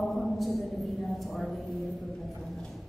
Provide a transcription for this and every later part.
welcome to the Novena to Our Lady of Perpetual Help.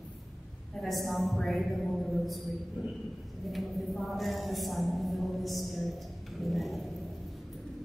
Let us now pray the Holy Rosary. In the name of the Father, and the Son, and the Holy Spirit. Amen.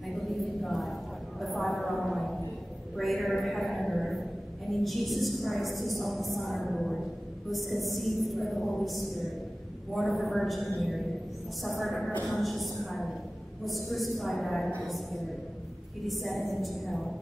I believe in God, the Father Almighty, creator of heaven and earth, and in Jesus Christ, his only Son, our Lord, who was conceived by the Holy Spirit, born of the Virgin Mary, suffered under Pontius Pilate, was crucified, died, and was buried. He descended into hell.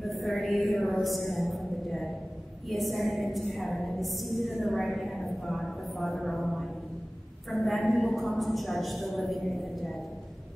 The third day he arose again from the dead. He ascended into heaven and is seated at the right hand of God, the Father Almighty. From then he will come to judge the living and the dead.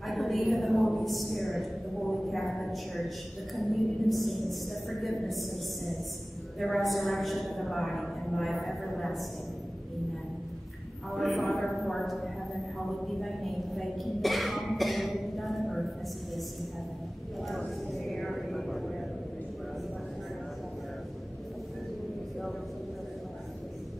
I believe in the Holy Spirit, the Holy Catholic Church, the communion of saints, the forgiveness of sins, the resurrection of the body, and life everlasting. Amen. Our Father who art in heaven, hallowed be thy name. Thy kingdom come, thy will be done on earth as it is in heaven.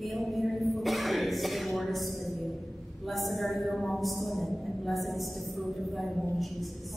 Hail Mary, full of grace, the Lord is with you. Blessed are you amongst women, and blessed is the fruit of thy womb, Jesus.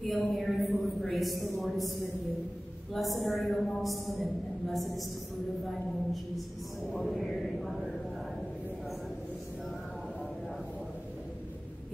Hail Mary, full of grace, the Lord is with you. Blessed are you amongst women, and blessed is the fruit of thy womb, Jesus.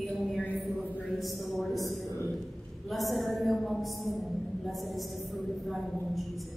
Hail Mary, full of grace, the Lord is with you. Blessed are you amongst women, and blessed is the fruit of thy womb, Jesus.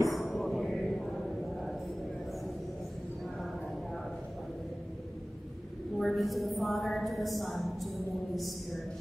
Glory be to the Father, and to the Son, and to the Holy Spirit.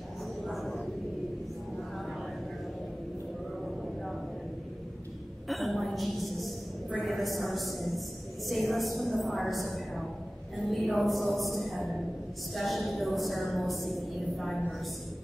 My Jesus, forgive us our sins, save us from the fires of hell, and lead all souls to heaven, especially those who are most of thy mercy.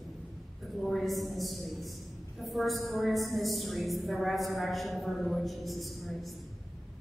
The glorious mysteries. The first glorious mystery is the resurrection of our Lord Jesus Christ.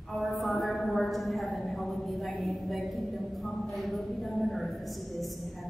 Our Father who art in heaven, hallowed be thy name. Thy kingdom come, thy will be done on earth as it is in heaven.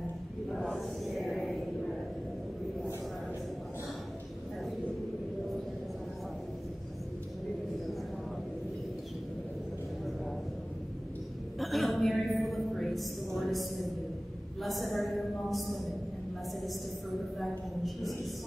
Hail Mary, full of grace, the Lord is with you. Blessed are you amongst women, blessed is the fruit of thy womb, Jesus.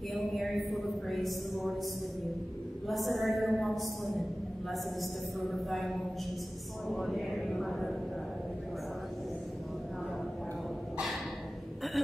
Hail Mary, full of grace, the Lord is with you. Blessed are you amongst women, and blessed is the fruit of thy womb, Jesus.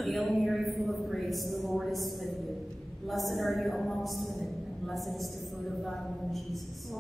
Hail Mary, full of grace, the Lord is with you. Blessed are you amongst women, and blessed is the fruit of thy womb, Jesus.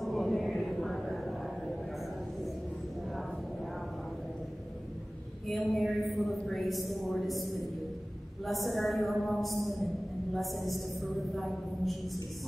Hail Mary, full of grace, the Lord is with you. Blessed are you amongst women, and blessed is the fruit of thy womb, Jesus.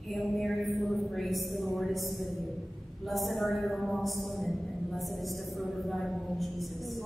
Hail Mary, full of grace, the Lord is with you. Blessed are you amongst women, and blessed is the fruit of thy womb, Jesus.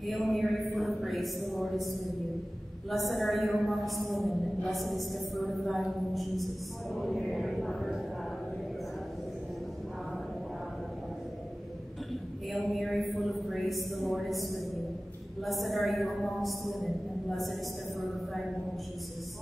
Hail Mary, full of grace, the Lord is with you. Blessed are you amongst women, and blessed is the fruit of thy womb, Jesus. Hail Mary, full of grace, the Lord is with you. Blessed are you amongst women, and blessed is the fruit of thy womb, Jesus.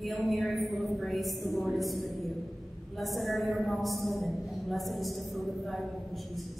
Hail Mary, full of grace, the Lord is with you. Blessed are you amongst women, and blessed is the fruit of thy womb, Jesus.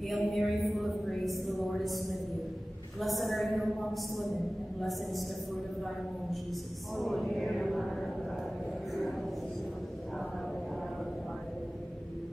Hail Mary, full of grace, the Lord is with you. Blessed are you amongst women, and blessed is the fruit of thy womb, Jesus.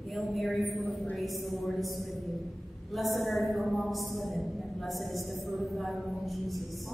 Hail Mary, full of grace, the Lord is with you. Blessed are you amongst women, and blessed is the fruit of thy womb, Jesus.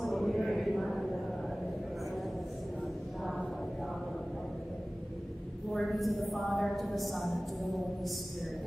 Glory be to the Father, to the Son, and to the Holy Spirit.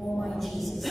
O my Jesus,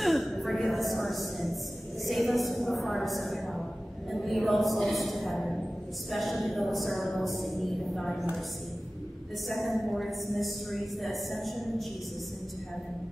forgive us our sins, save us from the fires of hell, and lead all souls to heaven, especially those who are most in need of thy mercy. The second glorious mystery is the ascension of Jesus into heaven.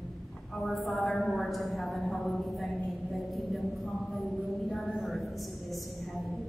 Our Father who art in heaven, hallowed be thy name. Thy kingdom come, thy will be done on earth as it is in heaven.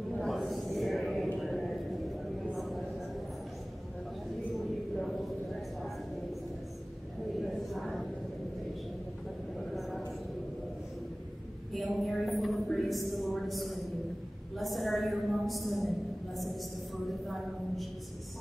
Hail Mary, full of grace, the Lord is with you. Blessed are you amongst women, blessed is the fruit of thy womb, Jesus.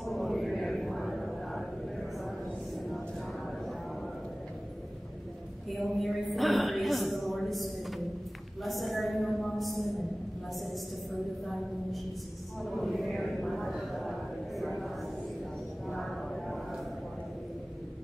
Hail Mary, full of grace, the Lord is with you. Blessed are you amongst women, and blessed is the fruit of thy womb, Jesus.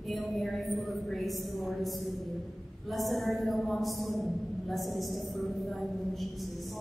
Hail Mary, full of grace, the Lord is with you. Blessed are you amongst women, blessed is the fruit of thy womb, Jesus.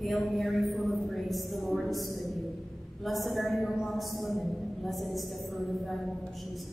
Hail Mary, full of grace, the Lord is with you. Blessed are you amongst women, blessed is the fruit of thy womb, Jesus.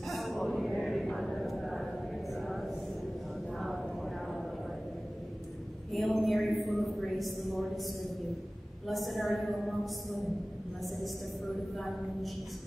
Hail Mary, full of grace, the Lord is with you. Blessed are you amongst women, and blessed is the fruit of thy womb, Jesus.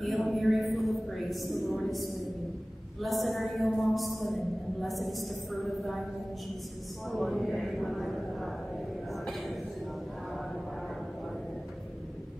Hail Mary, full of grace, the Lord is with you. Blessed are you amongst women, and blessed is the fruit of thy womb, Jesus.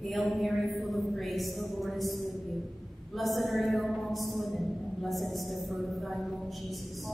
Hail Mary, full of grace, the Lord is with you. Blessed are you amongst women, blessed is the fruit of thy womb, Jesus.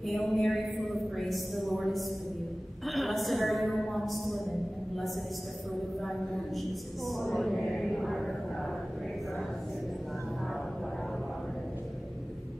Hail Mary, full of grace, the Lord is with you. Blessed are you amongst women, and blessed is the fruit of thy womb, Jesus.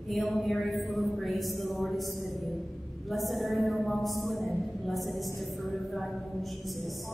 Hail Mary, full of grace, the Lord is with you. Blessed are you amongst women, and blessed is the fruit of thy womb, Jesus.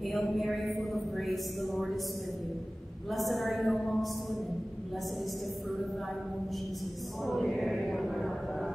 Hail Mary, full of grace, the Lord is with you. Blessed are you amongst women, blessed is the fruit of thy womb, Jesus. Holy Mary, Mother of God,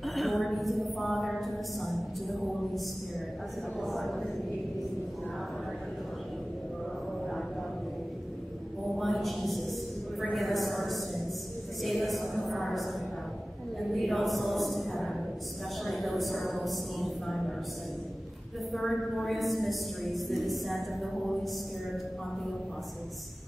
Glory be to the Father, to the Son, to the Holy Spirit. as it was in the beginning, now and ever, and ever, and ever. Amen. O my Jesus, forgive us our sins, save us from the fires of hell, and lead all souls to heaven, especially those who are most in need of thy mercy. The third glorious mystery is the descent of the Holy Spirit upon the apostles.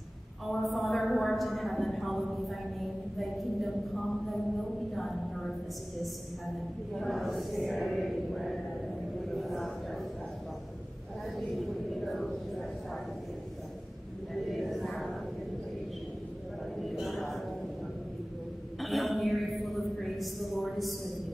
Our Father who art in heaven, hallowed be thy name. Thy kingdom come, thy will be done on earth as it is in heaven. Give us this day our daily bread, and forgive us our trespasses, as we forgive those who trespass against us. And lead us not into temptation, but deliver us from evil. Hail Mary, full of grace, the Lord is with you.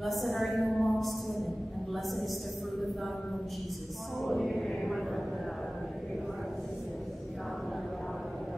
Blessed are you amongst women, and blessed is the fruit of thy womb, Jesus. Holy Mary, Mother of God, forgive us our sins, now and at the hour of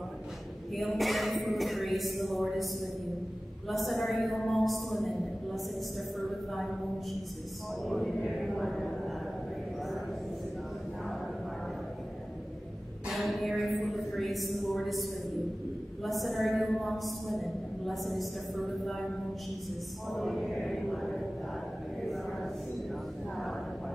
our death. Hail Mary, full of grace, the Lord is with you. Blessed are you amongst women, and blessed is the fruit of thy womb, Jesus. Holy Mary, Mother of God, forgive us our sins, now and at the hour of our death. Hail Mary, full of grace, the Lord is with you. Blessed are you amongst women, blessed is the fruit of thy womb, Jesus. Holy Mary, Mother of God.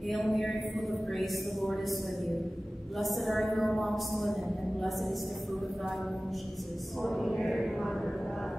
Hail Mary, full of grace, the Lord is with you. Blessed are you amongst women, and blessed is the fruit of thy womb, Jesus. Holy Mary, Mother of God.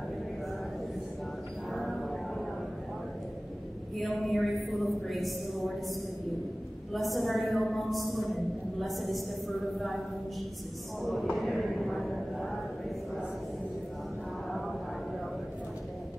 Hail Mary, full of grace, the Lord is with you. Blessed are you amongst women, and blessed is the fruit of thy womb, Jesus. Holy Mary, Mother of God, sinners, now and at the hour of our death.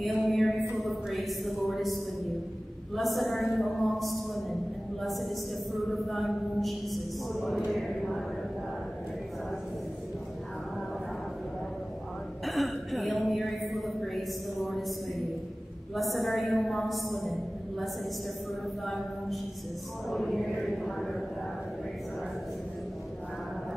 Hail Mary, full of grace, the Lord is with you. Blessed are you amongst women, and blessed is the fruit of thy womb, Jesus. Holy Mary, Mother of God, pray for us sinners, now and at the hour of our death. Hail Mary, full of grace, the Lord is with you. Blessed are you amongst women, and blessed is the fruit of thy womb, Jesus. Holy Mary, Mother of God, pray for us sinners, now and at the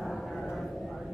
hour of our.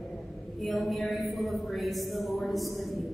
Hail Mary, full of grace, the Lord is with you.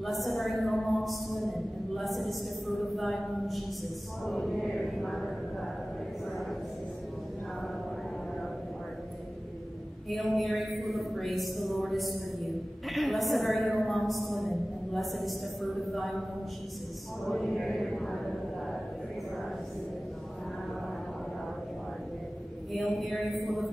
Blessed are you amongst women, and blessed is the fruit of thy womb, Jesus. Holy Mary, Mother of God, pray for us sinners, now and at the hour of our death. Hail Mary, full of grace, the Lord is with you. Blessed are you amongst women, and blessed is the fruit of thy womb, Jesus. Holy Mary, Mother of God, pray for us sinners, now and at the hour of our death. Hail Mary, full of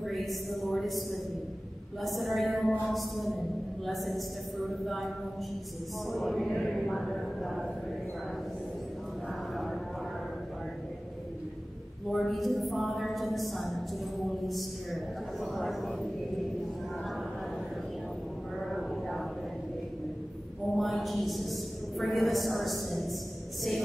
grace, the Lord is with you. Blessed are you amongst women, blessed is the fruit of thy womb, Jesus. Holy Mary, Mother of God, pray for us sinners, now and at the hour of our death. Glory be to the Father, to the Son, and to the Holy Spirit. As it was in the beginning, now and ever, and ever, world without end. Amen. O my Jesus, forgive us our sins, save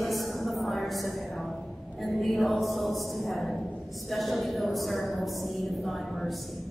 us from the fires of hell, and lead all souls to heaven, especially those who are most in need of thy mercy.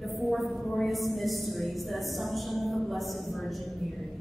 The fourth glorious mystery is the Assumption of the Blessed Virgin Mary.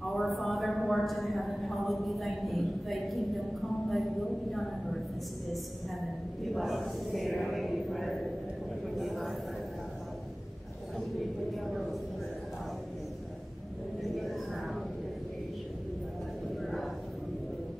Our Father who art in heaven, hallowed be thy name. Thy kingdom come, thy will be done on earth as it is in heaven. Give us this day our daily bread, and forgive us our trespasses, as we forgive those who trespass against us. And lead us not into temptation, but deliver us from evil.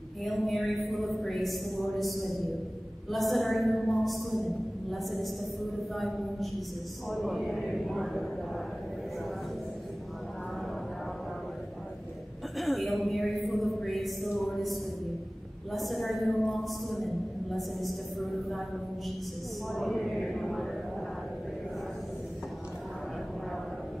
Hail Mary, full of grace, the Lord is with you. Blessed are you amongst women, blessed is the fruit of thy womb, Jesus. Holy Mary, Mother of God, pray for us sinners, now and at the hour of our death. Hail Mary, full of grace, the Lord is with you. Blessed are you amongst women, and blessed is the fruit of thy womb, Jesus. Holy Mary, Mother of God, pray for us sinners, now and at the hour of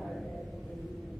our death.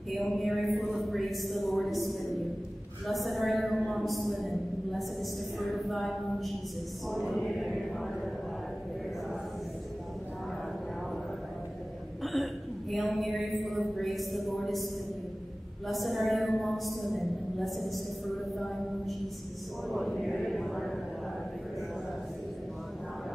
Hail Mary, full of grace, the Lord is with you. Blessed are you amongst women, and blessed is the fruit of thy womb, Jesus. Holy Mary, Mother of God, pray for us sinners, now and at the hour of our death. Hail Mary, full of grace, the Lord is with you. Blessed are you amongst women, and blessed is the fruit of thy womb, Jesus. Holy Mary, Mother of God, pray for us sinners, now and at the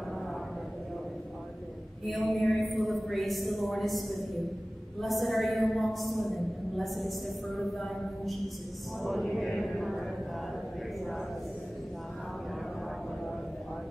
hour of our. Hail Mary, full of grace, the Lord is with you. Blessed are you amongst women, and blessed is the fruit of thy womb, Jesus. Holy Mary, Mother of God, pray for us sinners, now and at the hour of our.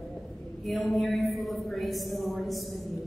Hail Mary, full of grace, the Lord is with you.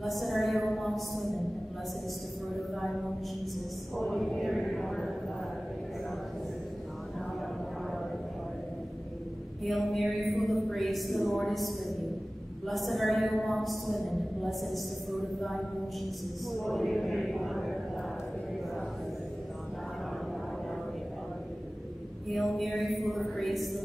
Blessed are you amongst women, and blessed is the fruit of thy womb, Jesus. Holy Mary, Mother of God, pray for us sinners, now at the hour of our death. Hail Mary, full of grace, the Lord is with you. Blessed are you amongst women, and blessed is the fruit of thy womb, Jesus. Holy Mary, Mother of God, pray for us sinners, now at the hour of our death. Hail Mary, full of grace, the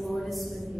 Lord is with you.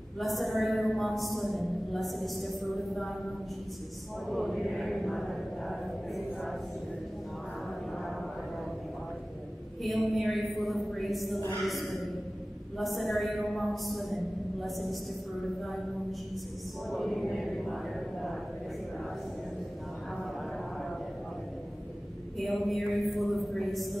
Blessed are you amongst women, and blessed is the fruit of thy womb, Jesus. Holy Mary, Mother of God, pray for us sinners, now and at the hour of our death. Amen. Hail Mary, full of grace, the Lord is with you. Blessed are you amongst women, and blessed is the fruit of thy womb, Jesus. Holy Mary, Mother of God, pray for us sinners, now and at the hour of our death. Hail Mary, full of grace, the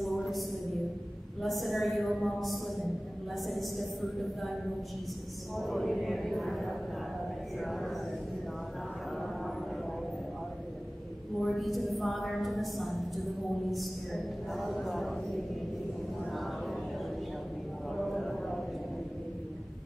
Lord is with you. Blessed are you amongst women, blessed is the fruit of thy womb, Jesus. Holy Mary, Mother of God, pray for us sinners, now and at the hour of our death. Amen. Glory be to the Father, and to the Son, and to the Holy Spirit.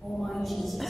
O my Jesus,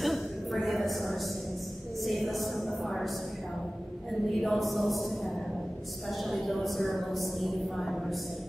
forgive us our sins, save us from the fires of hell, and lead all souls to heaven, especially those who are most in need of thy mercy.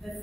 The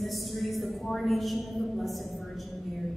fifth glorious mystery is the coronation of the Blessed Virgin Mary.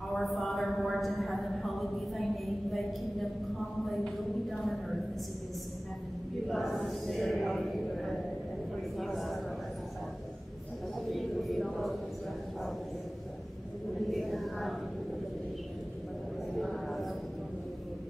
Our Father who art in heaven, hallowed be thy name. Thy kingdom come, thy will be done on earth as it is in heaven. Give us this day our daily bread, and forgive us our trespasses, as we forgive those who trespass against us. And lead us not into temptation, but deliver us from evil.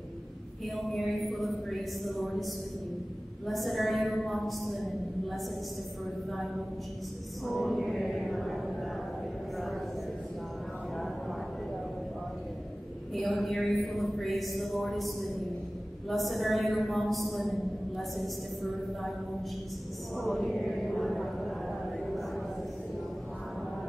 Hail Mary, full of grace, the Lord is with you. Blessed are you amongst women, blessed is the fruit of thy womb, Jesus. Holy Mary, Mother of God, pray for us sinners, now and at the hour of our death. Amen. Hail Mary, full of grace, the Lord is with you. Blessed are you amongst women, and blessed is the fruit of thy womb, Jesus. Holy Mary, Mother of God, pray for us sinners, now and at the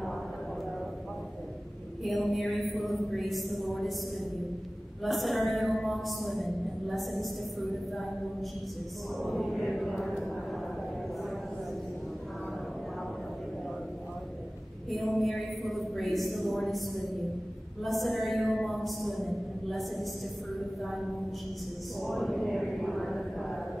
hour of our death. Amen. Hail Mary, full of grace, the Lord is with you. Blessed are you amongst women, and blessed is the fruit of thy womb, Jesus. Holy Mary, Mother of God, pray for us sinners, now and at the hour of our death. Amen. Hail Mary, full of grace, the Lord is with you. Blessed are you amongst women, and blessed is the fruit of thy womb, Jesus. Holy Mary, Mother of God,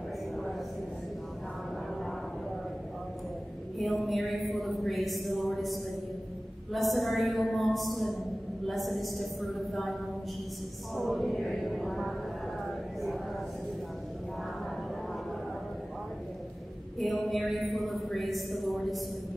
pray for us sinners, now and at the hour of our death. Hail Mary, full of grace, the Lord is with you. Blessed are you amongst women, and blessed is the fruit of thy womb, Jesus. Holy Mary, Mother of God, pray for us sinners, now and at the hour of our death. Hail Mary, full of grace, the Lord is with you.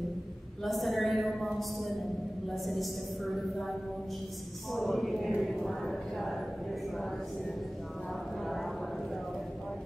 Blessed are you amongst women, and blessed is the fruit of thy womb, Jesus. Holy Mary, Mother of God, for sinners, now and at the hour of our.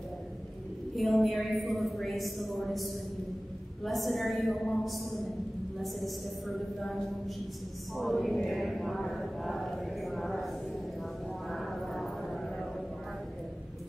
Hail Mary, full of grace, the Lord is with you. Blessed are you amongst women, and blessed is the fruit of thy womb, Jesus. Holy Mary, Mother of God, for us sinners, now and at the hour of our.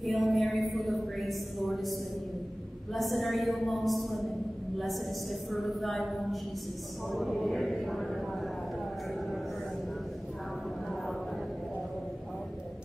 Hail Mary, full of grace, the Lord is with you. Blessed are you amongst women, blessed is the fruit of thy womb, Jesus.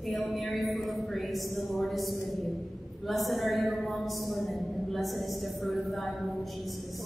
Hail Mary, full of grace, the Lord is with you. Blessed are you amongst women, and blessed is the fruit of thy womb, Jesus.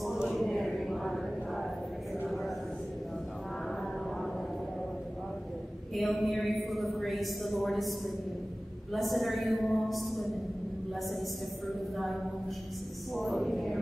Hail Mary, full of grace, the Lord is with you. Blessed are you amongst women, and blessed is the fruit of thy womb, Jesus. Holy Mary,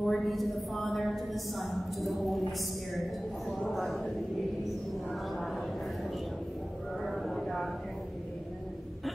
Glory be to the Father, to the Son, to the Holy Spirit.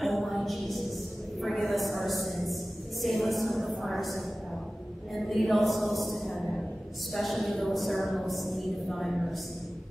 O my Jesus, forgive us our sins, save us from the fires of hell, and lead all souls to heaven, especially those who are most in need of thy mercy.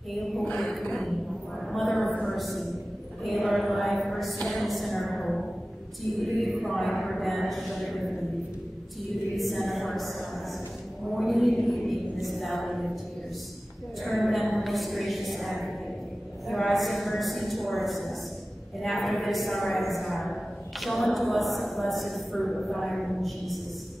Hail, Holy Queen, Mother of mercy, hail our life, our sweetness, and our hope. To you we cry, poor banished feet. To you do we send our sighs, mourning and weeping in this valley of tears. Turn them, most gracious advocate, your eyes of mercy towards us, and after this our exile, show unto us the blessed fruit of thy womb, Jesus.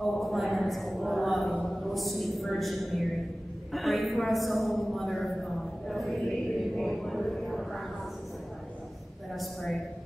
O clement, O loving, O sweet Virgin Mary, pray for us, O Holy Mother of God. That we may be made worthy of our promises and righteousness. Let us pray.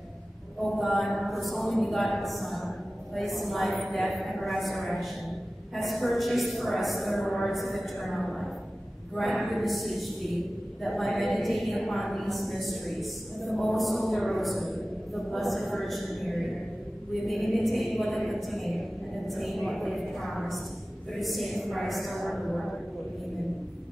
O God, whose only begotten Son, by his life, death, and resurrection, has purchased for us the rewards of eternal life, grant, we beseech thee, that by meditating upon these mysteries of the most holy rosary the Blessed Virgin Mary, we may imitate what they contain and obtain what they have promised through same Christ our Lord. Amen.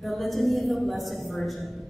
The Litany of the Blessed Virgin.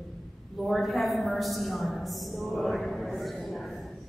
Lord, have mercy on us. Lord, have mercy on us.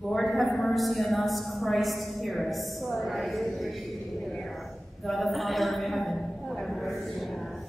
Lord, have mercy on us. Christ, hear us. God the Father of heaven, Have mercy on us.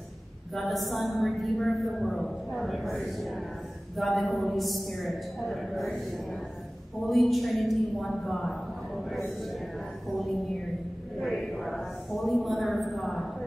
God the Son, Redeemer of the world, Have mercy on us. God the Holy Spirit, Have mercy on us. Holy Trinity, one God, Have mercy on us. Holy Mary, Pray for us. Holy Mother of God,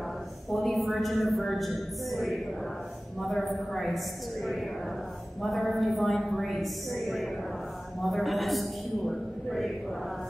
us. Holy Virgin of Virgins, Pray for us. Mother of Christ, Pray us. Mother of divine grace, us. Mother most pure.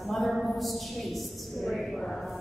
Mother most chaste.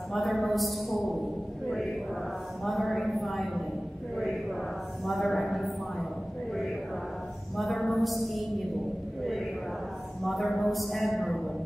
Mother most holy. Mother inviolate. Mother undefiled. Mother most amiable. Mother most admirable.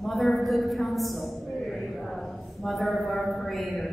Mother of good counsel. Mother of our Creator.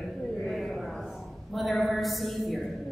Mother of our Savior.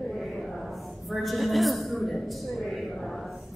Virgin most prudent.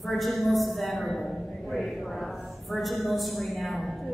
Virgin most venerable, Virgin most renowned.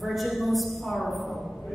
Virgin most powerful.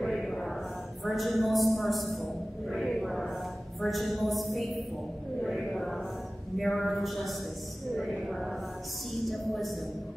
Virgin most merciful. Virgin most faithful. Mirror of justice. Seat of wisdom.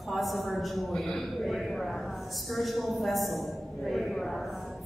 Cause of our joy. Spiritual vessel.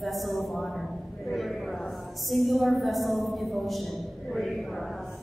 Vessel of honor. Singular vessel of devotion.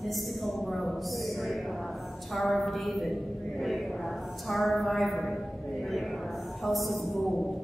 Mystical rose. Tower of David. Tower of Ivory. House of Gold.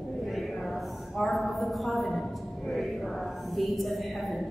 Ark of the Covenant. Gate of Heaven.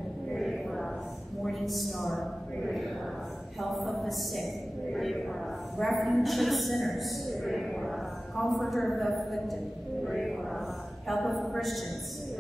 Morning Star. Health of the Sick. Refuge of Sinners. Comforter of the Afflicted. Help of Christians.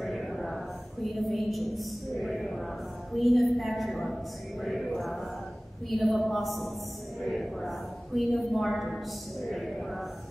Queen of Angels. Queen of Patriarchs. Queen of Apostles. Queen of Martyrs.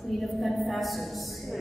Queen of Confessors.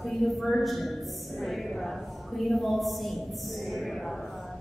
Queen of Virgins. Queen of all saints.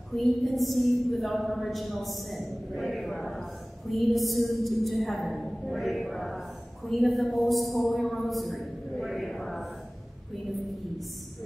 Queen conceived without original sin. Queen assumed into heaven. Queen of the most holy rosary. Queen of peace.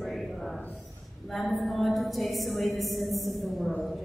Lamb of God who takes away the sins of the world,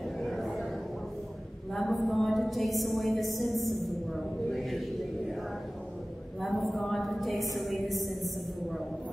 Lamb of God who takes away the sins of the world, Lamb of God who takes away the sins of the world.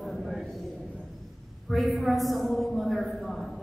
Pray for us, O Holy Mother of God.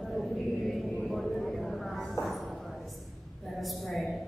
Let us pray.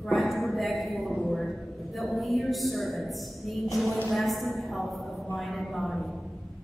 Grant, we beg you, O Lord, that we, your servants, may enjoy lasting health of mind and body,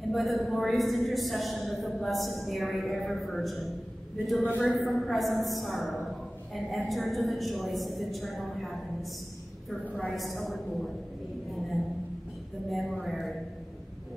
and by the glorious intercession of the Blessed Mary, ever Virgin, be delivered from present sorrow and enter into the joys of eternal happiness. Through Christ our Lord. Amen. The Memorare.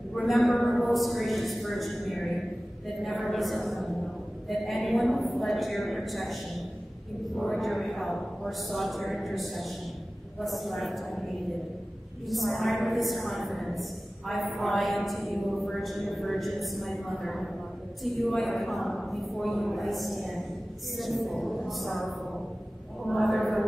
Remember, most gracious Virgin Mary, that never was it known that anyone who fled to your protection, implored your help, or sought your intercession, was left unaided. Inspired with this confidence, I fly unto you, O Virgin of Virgins, my Mother. To you I come, before you I stand, sinful and sorrowful. O Mother of the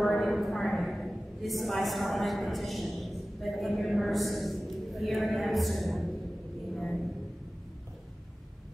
Word incarnate, despise not my petition, but in your mercy, hear and answer me. Amen.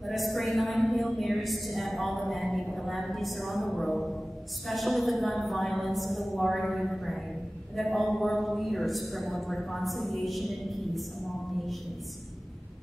Let us pray nine Hail Marys to end all the man-made calamities around the world, especially the gun violence and the war in Ukraine, and that all world leaders promote reconciliation and peace among nations.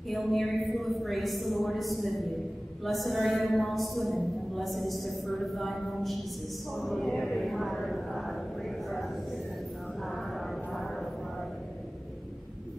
Hail Mary, full of grace, the Lord is with you. Blessed are you amongst women, and blessed is the fruit of thy womb, Jesus. Holy Mary, Mother of God, pray for us sinners, now and our hour of our death.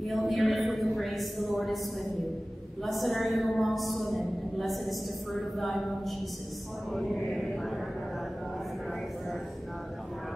Hail Mary, full of grace, the Lord is with you. Blessed are you amongst women, and blessed is the fruit of thy womb, Jesus. Holy Mary, Mother of God, pray for us now and our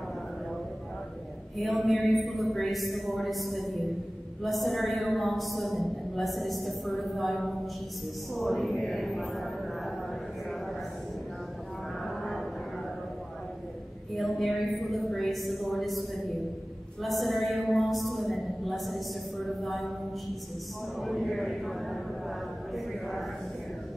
hour of our death. Hail Mary, full of grace, the Lord is with you. Blessed are you amongst women, and blessed is the fruit of thy womb, Jesus. Holy Mary, Mother of God, pray for us sinners, now and at our hour of our death. Hail Mary, full of grace, the Lord is with you. Blessed are you amongst women, and blessed is the fruit of thy womb, Jesus. Holy Mary, Mother of God, pray for us sinners,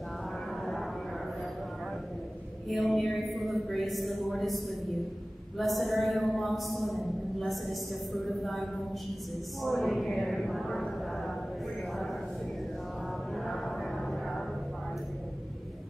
now and at our hour of our death. Hail Mary, full of grace, the Lord is with you. Blessed are you amongst women, and blessed is the fruit of thy womb, Jesus. Holy Mary, Mother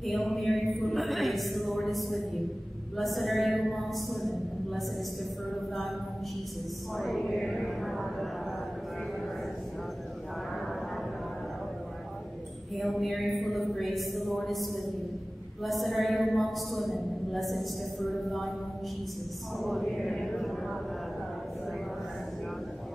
Hail Mary, full of grace, the Lord is with you. Blessed are you amongst women, and blessed is the fruit of thy womb, Jesus. Holy Mary, Mother of God, pray for us sinners, now and at the hour of our death. Hail Mary, full of grace, the Lord is with you. Blessed are you amongst women, and blessed is the fruit of thy womb, Jesus. Holy Mary, Mother of God, pray for us sinners, now and at the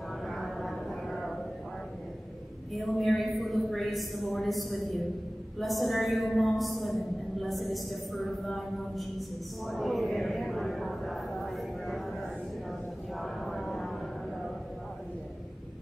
hour of our death. Hail Mary, full of grace, the Lord is with you. Blessed are you amongst women, and blessed is the fruit of thy womb, Jesus.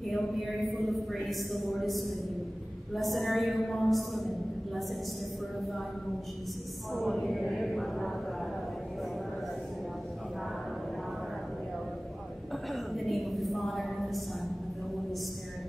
Hail Mary, full of grace, the Lord is with you. Blessed are you amongst women, and blessed is the fruit of thy womb, Jesus. In the name of the Father, and the Son, and the Holy Spirit.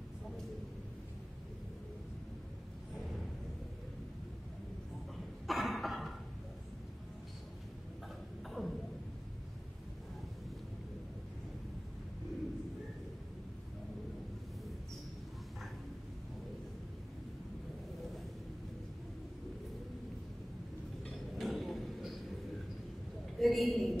Evening.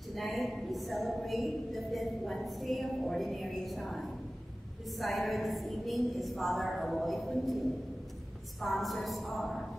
Tonight we celebrate the fifth Wednesday of Ordinary Time. The cider this evening is Father Aloy Funtila. Sponsors are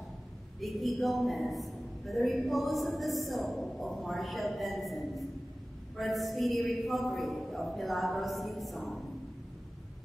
Vicky Gomez for the repose of the soul of Marcia Benson, for the speedy recovery of Milagros Gibson,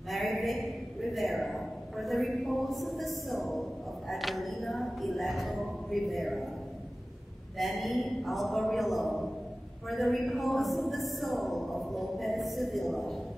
Mary Vic Rivera for the repose of the soul of Rivera, Benny Alvarillo for the repose of the soul of Lopez Sevilla,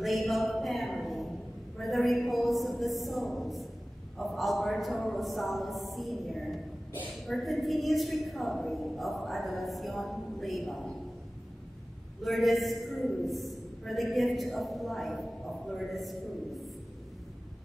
Leva family for the repose of the souls of Alberto Rosales Sr. for continuous recovery of Adoracion Leva, Lourdes Cruz for the gift of life of Lourdes Cruz,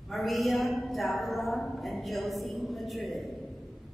Maria Davila and Josie Madrid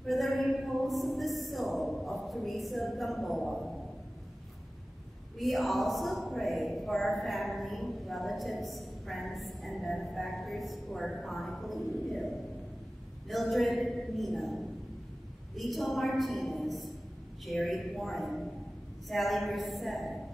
for the repose of the soul of Teresa Gamboa. We also pray for our family, relatives, friends, and benefactors who are chronically ill. Mildred Mina, Lito Martinez, Jerry Warren, Sally Brissett,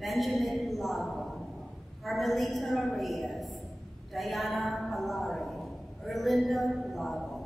Benjamin Lago, Carmelita Reyes, Diana Halare, Erlinda Lago,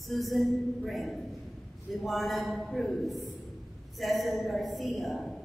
Susan Brink, Luana Cruz, Cecil Garcia,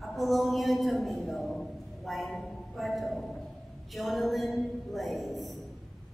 Apollonia Domingo, Wayne Cueto, Jonalyn Blaze,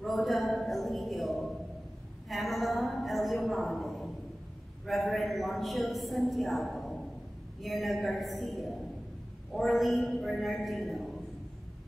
Rhoda Eligio, Pamela Eliorande, Reverend Lancho Santiago, Mirna Garcia, Orly Bernardino,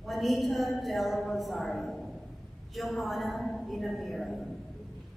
Juanita Del Rosario, Johanna Dinamira,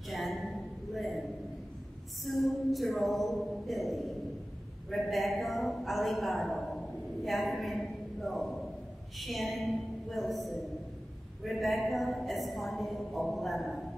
Jen Lynn, Sue Tirol Billy, Rebecca Alibado, Catherine Lowe, Shannon Wilson, Rebecca Esconde Oblema,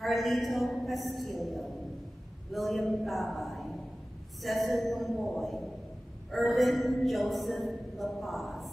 Carlito Castillo, William Gabay, Cecil Lamboy, Irvin Joseph La Paz,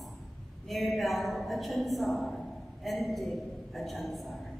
Maribel Achanzar, and Dick Achanzar.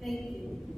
Thank you.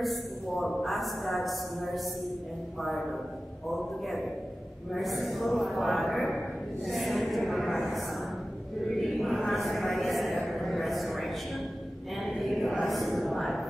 First of all, ask God's mercy and pardon all together. Merciful Father, send your Son, to redeem us by his death and resurrection, and give us new life.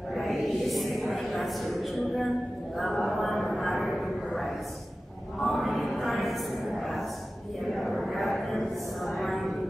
By his make us your children, love one another in Christ. How many times in the past we have forgotten someone.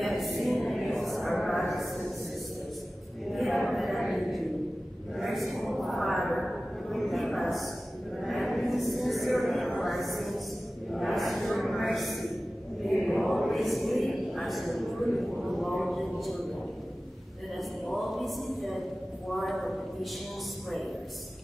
We have sinned against our brothers and sisters. We have offended you merciful Father, forgive us, repent sincerely of our sins, and ask your mercy. May we always be as the beautiful golden children. Let us all be seated for the petitions prayers.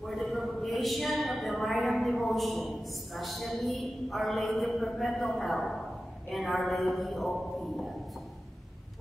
For the propagation of the Marian devotion, especially Our Lady of Perpetual Help and Our Lady of Piedad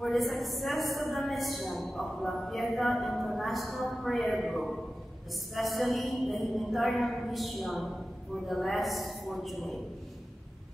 for the success of the mission of La Piedad International Prayer Group, especially the humanitarian mission for the less fortunate.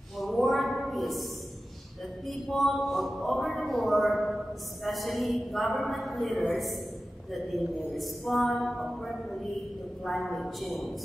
For world peace, the people all over the world, especially government leaders, that they may respond appropriately to climate change.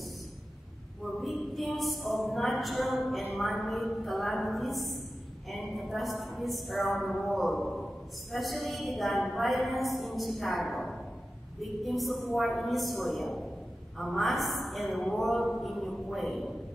For victims of natural and man-made calamities and catastrophes around the world, especially the gun violence in Chicago, victims of war in Israel, Hamas and the world in Ukraine.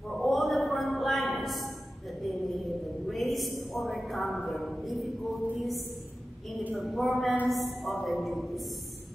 For all the frontliners, that they may have the grace to overcome their difficulties in the performance of their duties.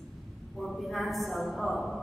For financial help,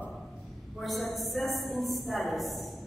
for success in studies,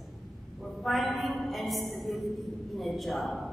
for finding and stability in a job,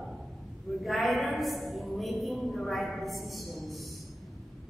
guidance in making the right decisions,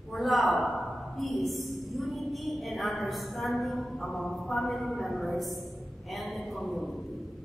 for love, peace, unity, and understanding among family members and the community,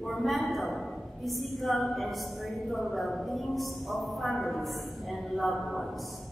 for mental, physical, and spiritual well-beings of families and loved ones,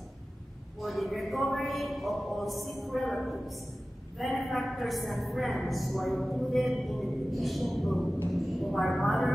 for the recovery of all sick relatives, benefactors and friends who are included in the petition book of our Mother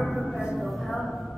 of Health,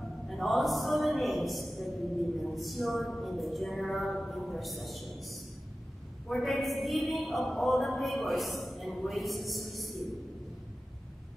and also the will be mentioned in the general intercessions. For thanksgiving of all the favors and graces received,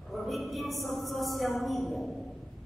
for victims of social media,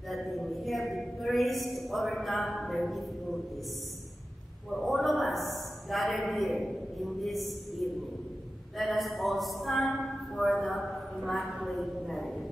that they may have the courage to overcome their difficulties. For all of us gathered here in this evening, let us all stand for the Immaculate Mary.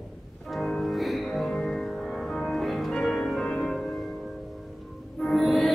Let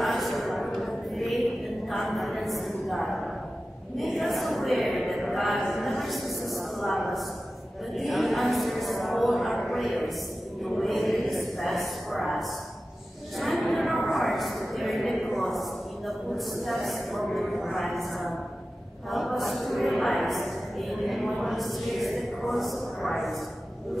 shares the cross of Christ, Lord,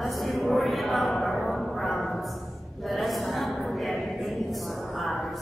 as we worry about our own problems, let us not forget the needs of others.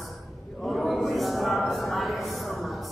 You always love others so much.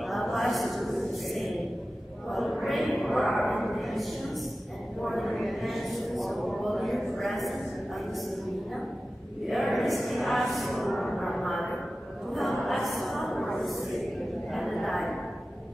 Us to the same. For our and for the of all your presence and you, our Mother, to help us comfort the sick and the dying.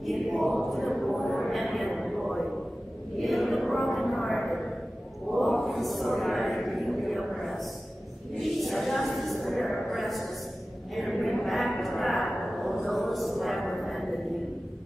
Give hope to the poor and the unemployed. Heal the brokenhearted. Walk in solidarity with the oppressed. Teach justice to their oppressors and bring back to God all those who have offended you.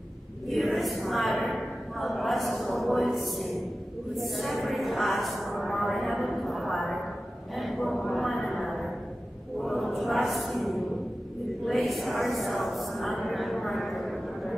Dearest Mother, help us to avoid sin, which separate us from our Heavenly Father and from one another. We will trust you. We place ourselves under the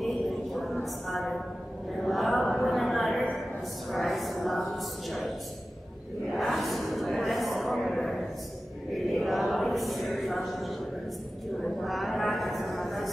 each other and love one another as Christ loved his church. We ask you to bless parents. May they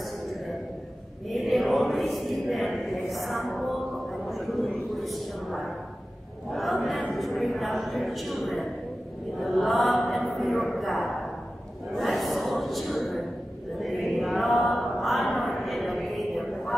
children. May they always be them the example of a Christian life. Help them to bring up their children with the love and fear of God. Bless all children that they may love, honor,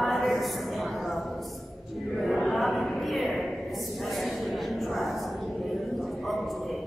fathers and mothers. Your loving care, especially in trust in the of today.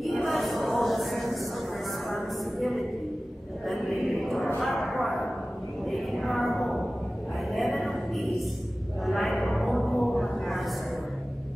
Give us all a sense of responsibility that we do our part in making our home a heaven of peace, the light of all hope and master.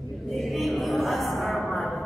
We thank you as our mother.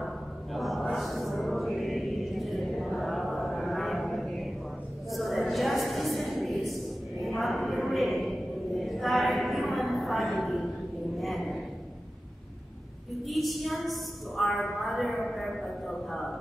Help us to grow into the love of our neighbor, so that justice and peace may happily reign in the entire human family. Amen. Petitions to our Mother of Perpetual Help.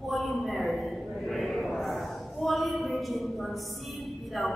Holy Mary, pray for us. Holy Virgin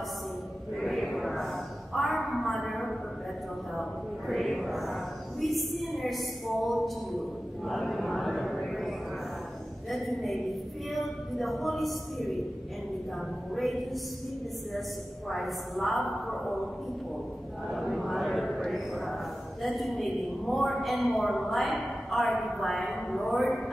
sin, pray for us. Our Mother of Perpetual Help, pray for us. We sinners fall to you. Loving Mother, pray for us. That we may be filled with the Holy Spirit and become courageous witnesses of Christ's love for all people. Loving Mother, pray for us. That we may be more and more like our divine Lord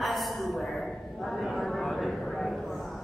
as we were. Loving Mother, pray for us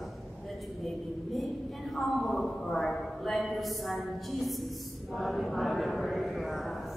that you may be meek and humble heart, like your Son Jesus. Loving Mother, pray for us.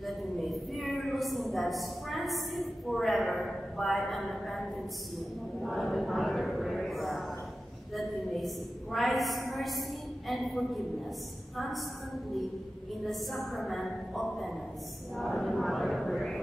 That we may fear losing God's friendship forever by unrepentant sin. Loving Mother, pray for us. That we may seek Christ's mercy and forgiveness constantly in the sacrament of penance. Loving Mother, pray.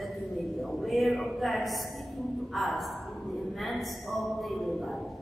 That we may be aware of God speaking to us in the events of daily life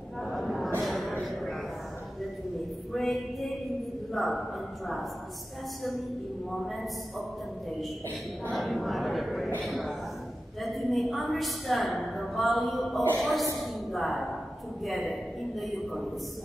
daily with love and trust, especially in moments of temptation. That we may understand the value of worshiping God together in the Eucharist.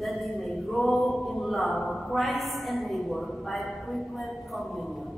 That we may grow in love of Christ and neighbor by frequent communion.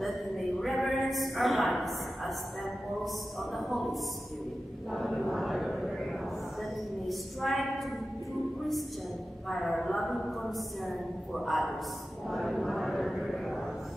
That we may reverence our lives as temples of the Holy Spirit. Strive to be true Christian by our loving concern for others.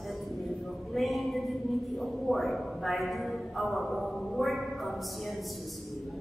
That we may proclaim the dignity of work by doing our own work conscientiously.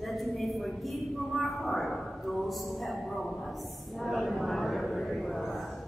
That we may forgive from our heart those who have wronged us.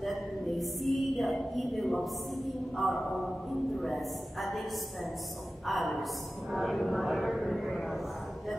That we may see the evil of seeking our own interests at the expense of others.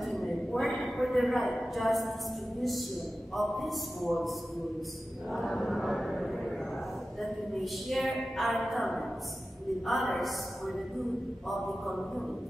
May work for the right just distribution of this world's goods. That we may share our talents with others for the good of the community.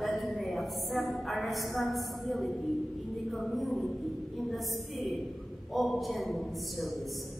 that we may accept our responsibility in the community in the spirit of genuine service.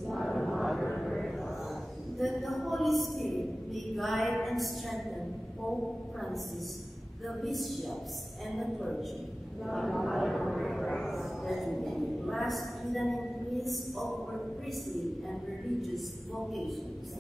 That the Holy Spirit may guide and strengthen Pope Francis, the bishops, and the clergy. Be blessed with an increase of our priestly and religious vocations.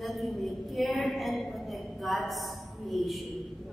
That we may care and protect God's creation.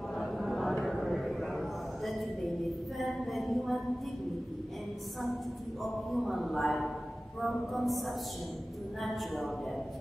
That we may defend the human dignity and sanctity of human life from conception to natural death.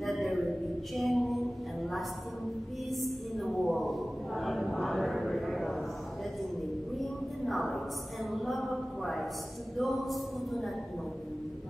That there will be genuine and lasting peace in the world. That we may bring the knowledge and love of Christ to those who do not know Him.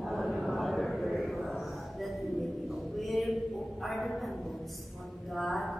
That we may be aware of our dependence on God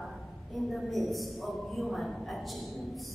in the midst of human achievements.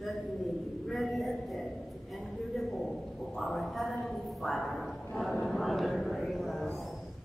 That we may be ready at death to enter the home of our Heavenly Father.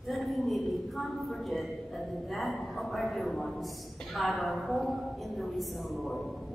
That we may be comforted at the death of our dear ones by our hope in the risen Lord.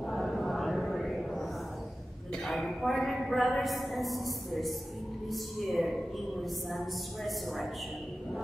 That our departed brothers and sisters will share in your Son's resurrection.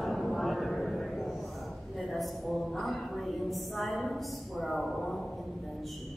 Let us all now pray in silence for our own intentions.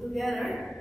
Together.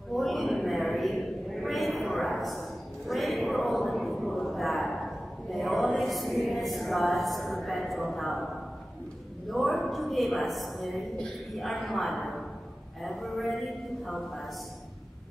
Holy Mary, pray for us. Pray for all the people of God. May all experience God's perpetual help. Lord, you gave us Mary to be our mother, ever ready to help us.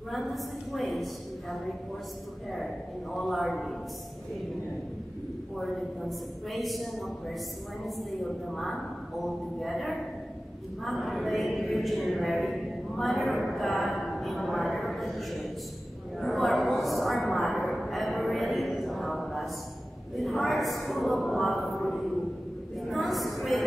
Grant us the grace to have recourse to her in all our needs. Amen. For the consecration of First Wednesday of the month, all together, Immaculate Virgin Mary, Mother of God and Mother of the Church, you are also our Mother, ever ready to help us. With hearts full of love for you, we consecrate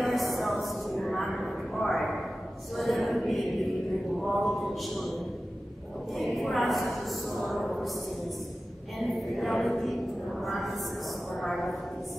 ourselves to your Immaculate Heart, so that we may be with all the children. Take for us the sorrow of sins, and fidelity to the promises of our peace.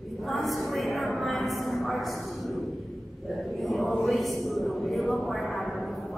We consecrate our minds and hearts to you, that we always do the will of our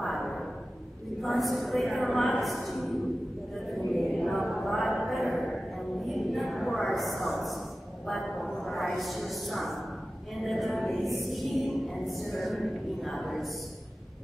Father. We consecrate our lives to you, that we may love God better and live not for ourselves, but for Christ your Son, and that we may see him and serve him in others.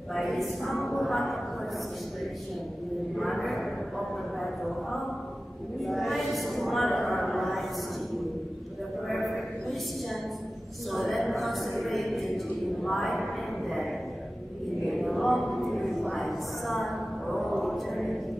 By his humble hearted persecution, with the mother of perpetual help, we pledge to honor our lives to you, the perfect Christians, so that consecrated to you life and death, we may belong to your divine Son for all eternity.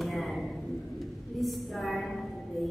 Amen. Please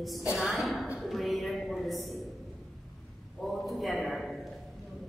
turn to page 9, prayer for the sick. All together.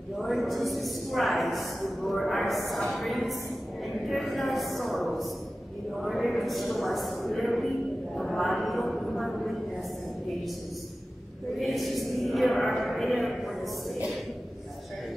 Lord Jesus Christ, who bore our sufferings and carried our sorrows, in order to show us clearly the value of human witness and patience. Graciously hear our prayer for the sick,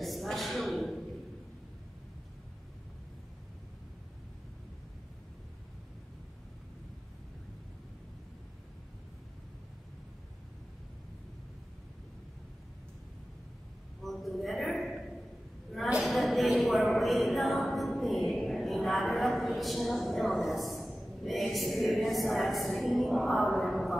especially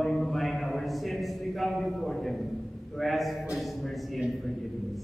and calling to mind our sins, we come before Him to ask for His mercy and forgiveness.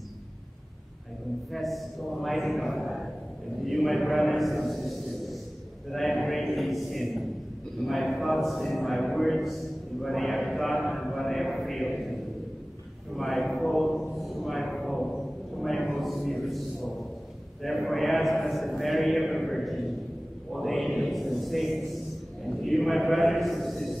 I confess to Almighty God and to you, my brothers and sisters, that I have greatly sinned in my thoughts and my words, in what I have done and what I have failed to do. To my fault, to my fault, to my most grievous fault. Therefore I ask Blessed Mary, ever Virgin, all the angels and saints, and to you, my brothers and sisters,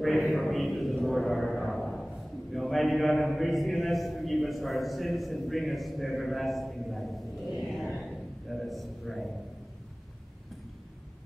pray for me to the Lord our God. May Almighty God have mercy on us, forgive us our sins, and bring us to everlasting life. Amen. Let us pray.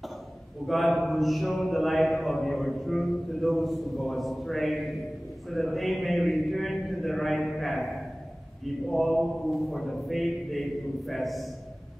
O God, who show the light of your truth to those who go astray, so that they may return to the right path, give all who for the faith they profess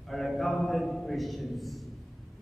are accounted Christians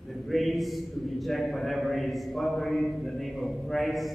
the grace to reject whatever is contrary to the name of Christ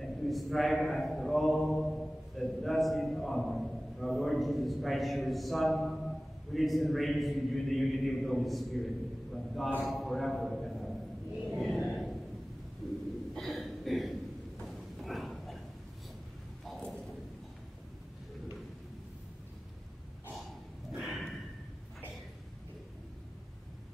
and to strive after all that does it honor. Our Lord Jesus Christ, your Son, who lives and reigns with you in the unity of the Holy Spirit, one God forever and ever. Amen.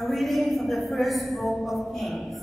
A reading from the first book of Kings.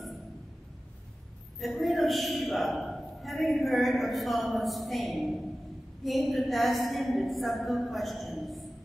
The queen of Sheba, having heard of Solomon's fame, came to test him with subtle questions.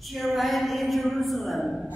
She arrived in Jerusalem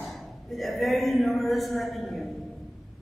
with a very numerous retinue,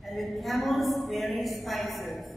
and with camels bearing spices,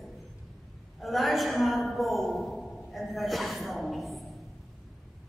a large amount of gold and precious stones.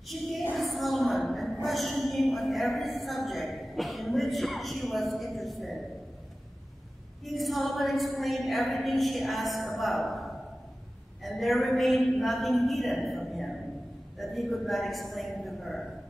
She came to Solomon and questioned him on every subject in which she was interested. King Solomon explained everything she asked about, and there remained nothing hidden from him that he could not explain to her.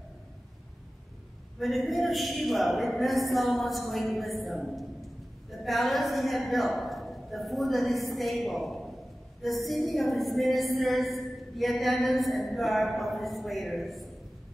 When the queen of Sheba witnessed Solomon's great wisdom, the palace he had built, the food at his table, the sitting of his ministers, the attendance and guard of his waiters,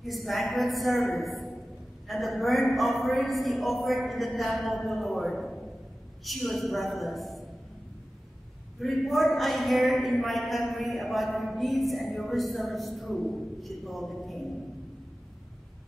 his banquet service, and the burnt offerings he offered in the temple of the Lord, she was breathless. The report I heard in my country about your deeds and your wisdom is true, she told the king.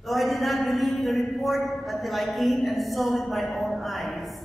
Though I did not believe the report until I came and saw with my own eyes,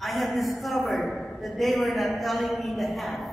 I have discovered that they were not telling me the half.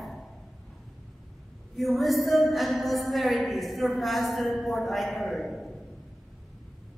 Your wisdom and prosperity surpass the report I heard.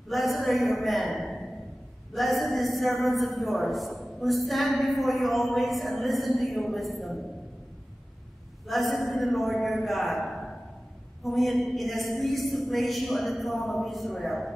Blessed are your men. Blessed the servants of yours, who stand before you always and listen to your wisdom. Blessed be the Lord your God, whom it has pleased to place you on the throne of Israel.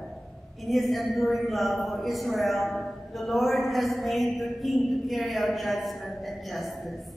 In his enduring love for Israel, the Lord has made your king to carry out judgment and justice.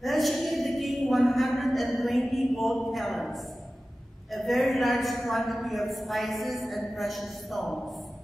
Then she gave the king 120 gold talents, a very large quantity of spices and precious stones.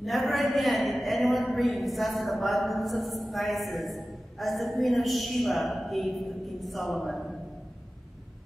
Never again did anyone bring such an abundance of spices as the queen of Sheba gave to King Solomon.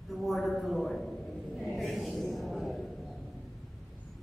The word of the Lord.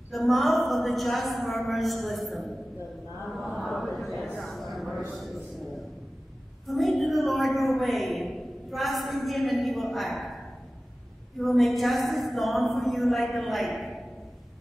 The mouth of the just murmurs wisdom. Commit to the Lord your way. Trust in him and he will act. He will make justice dawn for you like the light.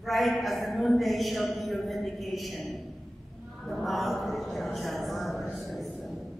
Bright as the noonday shall be your vindication. The mouth of the just murmurs wisdom.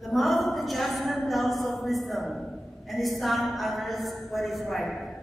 The mouth of the just man tells of wisdom, and his tongue utters what is right.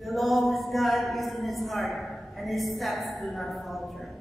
The law of his God is in his heart, and his steps do not falter.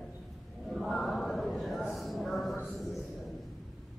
The mouth of the.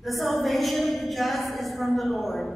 The salvation of the just is from the Lord.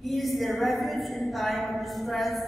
He is their refuge in time of distress,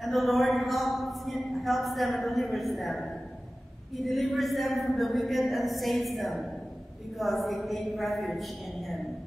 and the Lord helps, him, helps them and delivers them. He delivers them from the wicked and saves them, because they take refuge in him.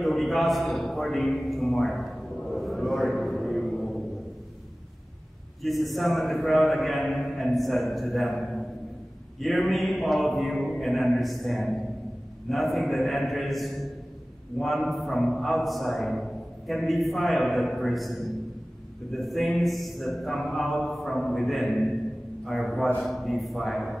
Outside can defile that person, but the things that come out from within are what defile.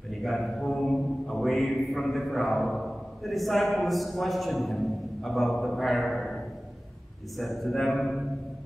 When he got home, away from the crowd, the disciples questioned him about the parable. He said to them,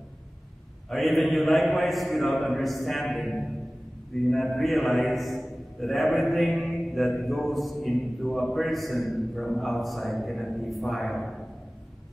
Are even you likewise without understanding? Do you not realize that everything that goes into a person from outside cannot defile,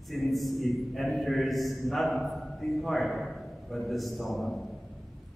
since it enters not the heart, but the stomach,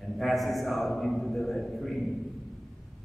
and passes out into the latrine?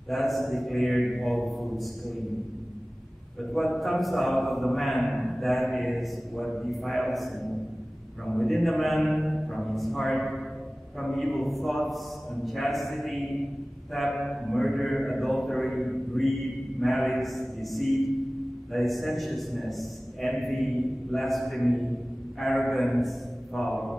Thus declared all foods clean. But what comes out of the man, that is what defiles him. From within the man, from his heart, from evil thoughts, unchastity, theft, murder, adultery, greed, malice, deceit, licentiousness, envy, blasphemy, arrogance, folly.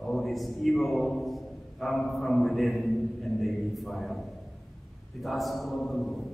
All these evils come from within and they defile. The Gospel of the Lord.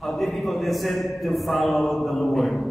How difficult is it to follow the Lord?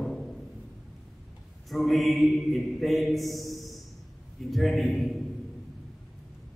Truly, it takes eternity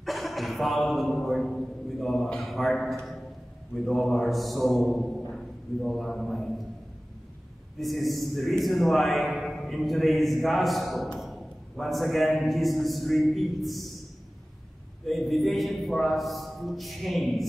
to follow the Lord with all our heart, with all our soul, with all our mind. This is the reason why in today's Gospel, once again, Jesus repeats the invitation for us to change.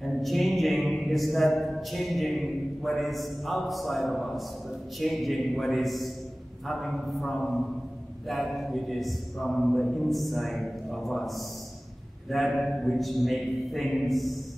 And changing is not changing what is outside of us, but changing what is coming from that which is from the inside of us, that which makes things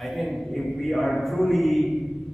I think if we are truly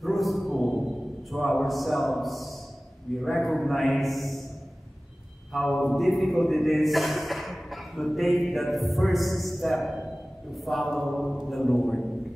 truthful to ourselves, we recognize how difficult it is to take that first step to follow the Lord.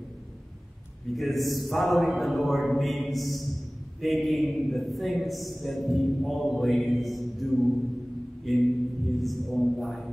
Because following the Lord means taking the things that He always do in His own life.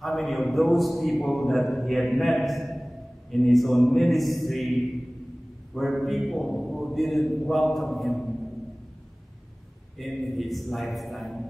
How many of those people that He had met in His own ministry were people who didn't welcome Him in His lifetime?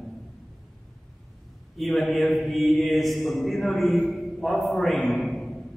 even if he is continually offering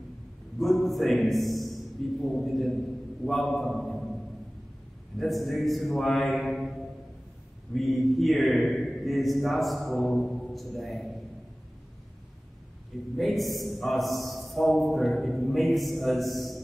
good things, people didn't welcome him. And that's the reason why we hear this gospel. It makes us falter, it makes us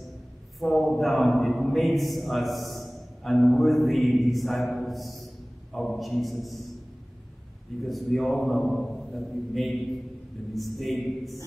fall down, it makes us unworthy disciples of Jesus. Because we all know that we make the mistakes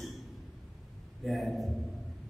that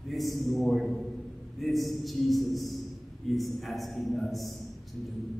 this Lord, this Jesus is asking us to do.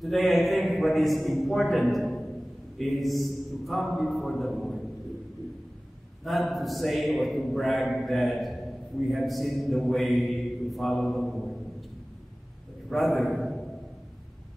Today, I think what is important is come before the Lord. Not to say or to brag that we have seen the way to follow the Lord, but rather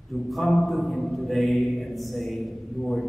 to come to Him today and say, Lord,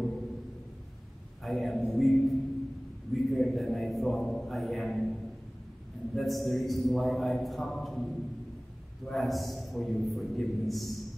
I am weak, weaker than I thought I am. And that's the reason why I come to you, to ask for your forgiveness.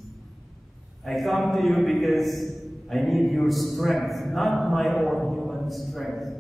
I come to you because I need your strength, not my own human strength.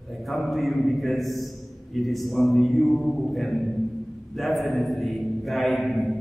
But I come to you because it is only you who can definitely guide me.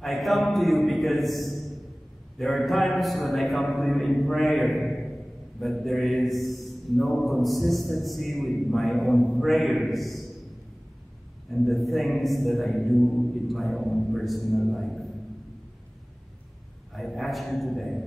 I come to you because There are times when I come to you in prayer, but there is no consistency with my own prayers and the things that I do in my own personal life. I ask you today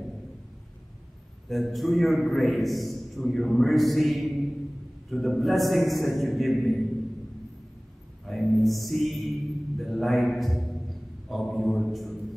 that through your grace, through your mercy, to the blessings that you give me, I may see the light of your truth.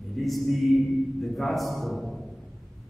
May this be the gospel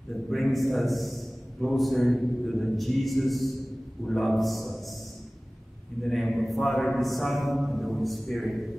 that brings us closer to the Jesus who loves us. In the name of the Father, the Son, and the Holy Spirit.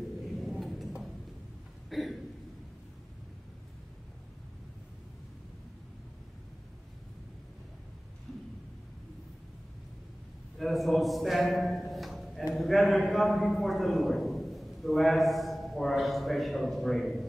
Let us all stand and together come before the Lord to ask for our special prayers.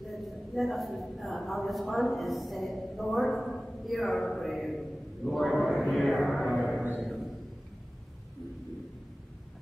Let, let us, uh, our response is say, Lord, hear our prayer. Lord, hear our prayer.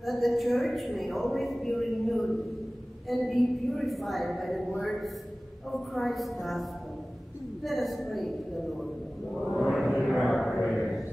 That the church may always be renewed and be purified by the words of Christ's gospel. Let us pray to the Lord.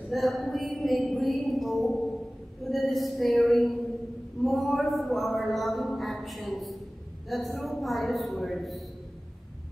That we may bring hope to the despairing more through our loving actions than through pious words.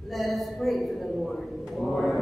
Let us pray to the Lord. Lord,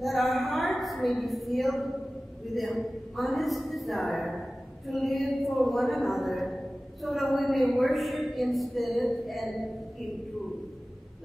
that our hearts may be filled with the honest desire to live for one another, so that we may worship in spirit and in.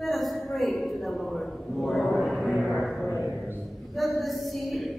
Let us pray to the Lord. Lord, hear our prayers. That the sick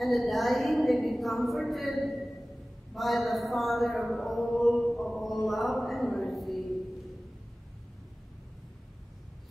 and the dying may be comforted by the Father of all, of all love and mercy,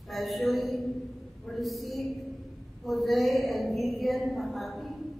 especially for the sick Jose and Vivian Mahati,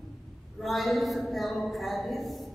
Ryan Sotelo Cadiz,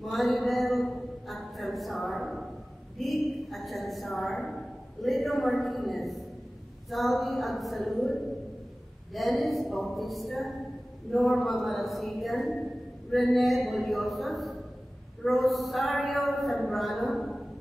Maribel Achansar, Dick Achansar, Lito Martinez, Sally Agsalud, Dennis Bautista, Norma Marasigan, Rene Boliosos, Rosario Zambrano,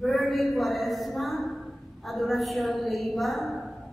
Bernie Quaresma, Adoracion Leiva,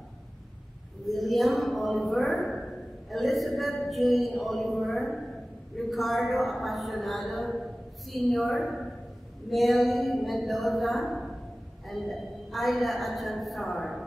William Oliver, Elizabeth Jane Oliver, Ricardo Apasionado Sr., Mary Mendoza, and Ida Achansar.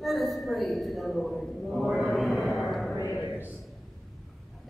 Let us pray to the Lord. Lord, hear our prayers.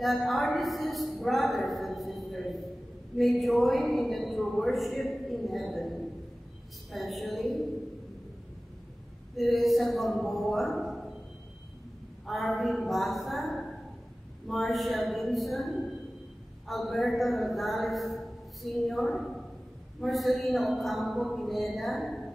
That our deceased brothers and sisters may join in the true worship in heaven, especially Teresa Gamboa, Arvin Basa, Marcia Vinson, Alberto Rosales Sr., Marcelino Ocampo Pineda,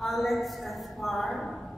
Alex Caspar,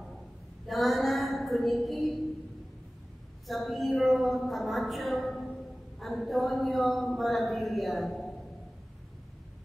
Dana Kuniki, Sapiro Camacho, Antonio Maravilla,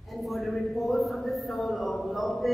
and for the repose of the soul of Lope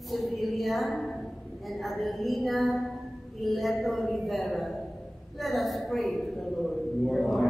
Sevilla and Adelina Ileto Rivera. Let us pray to the Lord. Lord.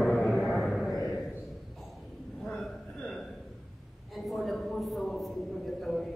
And for the poor souls in purgatory,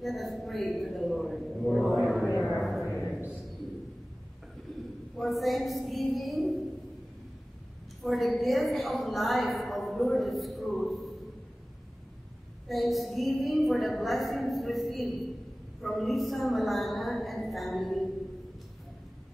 let us pray to the Lord. Lord, hear our prayers. For thanksgiving, for the gift of life of Lourdes Cruz. Thanksgiving for the blessings received from Lisa Malana and family.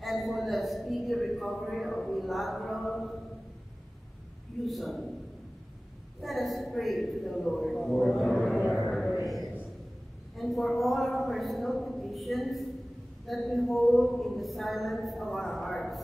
And for the speedy recovery of Milagro Yuson. Let us pray to the Lord. Lord, our prayers. and for all our personal petitions that we hold in the silence of our hearts.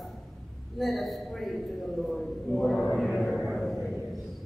Let us pray to the Lord. Lord, hear our prayers.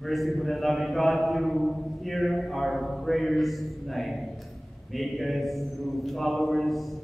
Merciful and loving God, you hear our prayers tonight. Make us true followers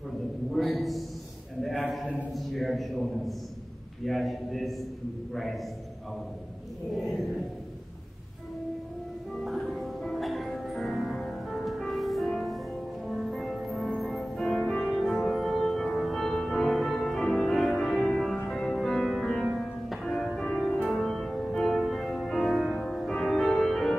for the words and the actions you have shown us. We ask this through Christ our Lord. Amen.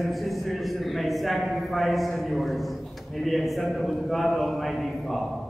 And sisters, that my sacrifice and yours may be acceptable to God Almighty Father.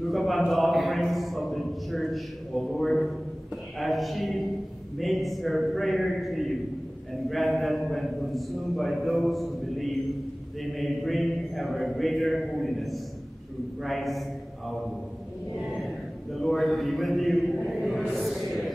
Look upon the offerings of the church, O Lord, as she makes her prayer to you, and grant that when consumed by those who believe, they may bring ever greater holiness through Christ our Lord. Amen. The Lord be with you.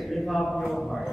Lift up your hearts.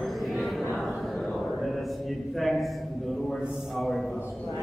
Let us give thanks to the Lord our God.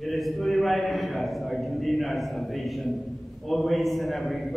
It is truly right and just, our duty and our salvation, always and every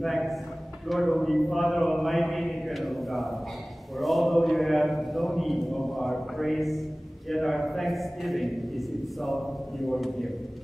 thanks, Lord, Holy Father, Almighty and eternal God. For although you have no need of our praise, yet our thanksgiving is itself your gift.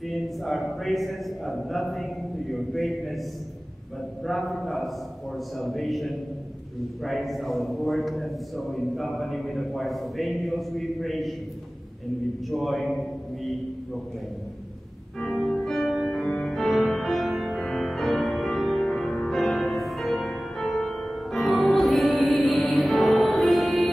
Since our praises are nothing to your greatness, but profit us for salvation through Christ our Lord, and so in company with the choirs of angels we praise you, and with joy we proclaim.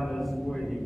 Held us worthy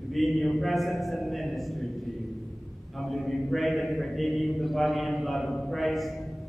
to be in your presence and minister to you. Humbly we pray that partaking the body and blood of Christ,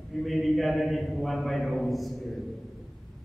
we may be gathered into one by the Holy Spirit.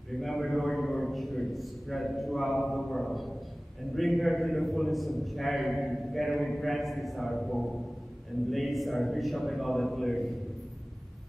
Remember, Lord, your church spread throughout the world, and bring her to the fullness of charity, together with Francis our Pope, and Blase our Bishop and all the clergy.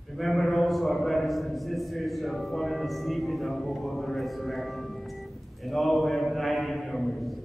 Remember also our brothers and sisters who have fallen asleep in the hope of the resurrection, and all who have died in your mercy.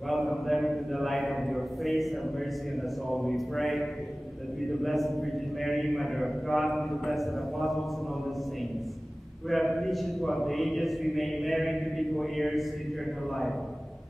Welcome them into the light of your face and mercy on us all, we pray, that with the Blessed Virgin Mary, Mother of God, the blessed apostles and all the saints, who have pleased throughout the ages, we may merit to be co-heirs to eternal life,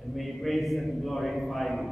and may praise and glorify you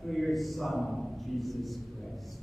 through your Son, Jesus Christ.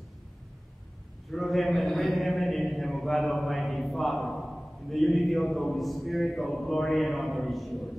Through him and with him and in him, O God Almighty Father, in the unity of the Holy Spirit, all glory and honor is yours,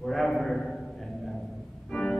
forever and ever.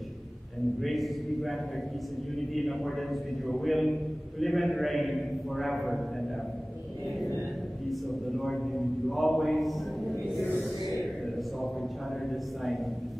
And graciously grant her peace and unity in accordance with your will, to live and reign forever and ever. Amen. The peace of the Lord be with you always. Let us offer each other this sign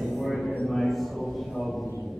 only word, and my soul shall be healed.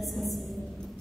Please join us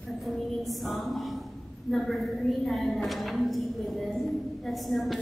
in communion song, number 399, Deep Within. That's number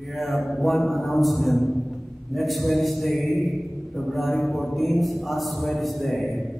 We have one announcement. Next Wednesday, February 14th, Ash Wednesday,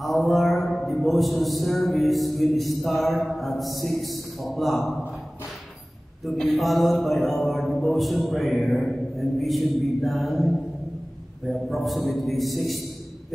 our devotion service will start at 6 o'clock to be followed by our devotion prayer and we should be done by approximately 6.30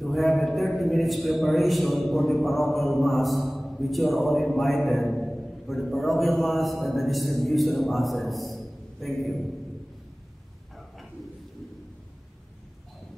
to have a 30 minutes preparation for the parochial mass which you are all invited for the parochial mass and the distribution of assets. Thank you.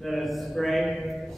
Let us pray.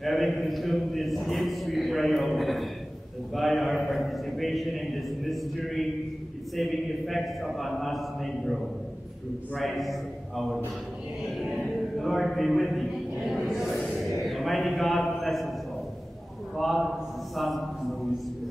Having consumed these gifts, we pray, O Lord, that by our participation in this mystery, its saving effects upon us may grow. Through Christ our Lord. The Lord be with you. Almighty God bless us all. Father, Son, and Holy Spirit.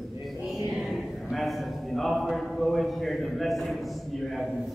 Mass has been offered. Go and share the blessings you have been